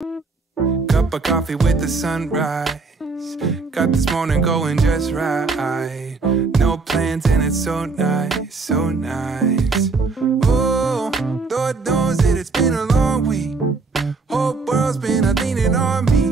Cup of coffee with the sunrise. Got this morning going just right. No plans and it's so nice, so nice. Oh, Lord knows that it's been a long week. Whole world's been a leaning on me.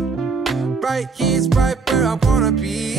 Right here's right where I wanna be.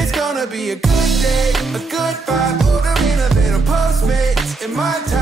It's gonna be a good day, a good vibe. Ordering a little Postmates in my ties.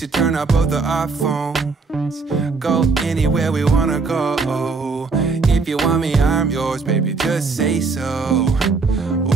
Should turn up both of our phones. Go anywhere we wanna go. If you want me, I'm yours, baby. Just say so.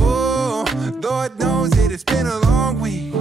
Oh, Lord knows that it's been a long week.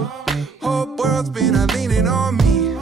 Whole world's been a leaning on me.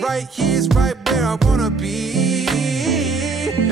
Right here's right where I wanna be.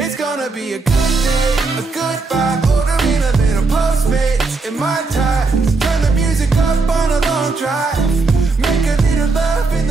It's gonna be a good day, a good vibe.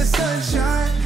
sunshine.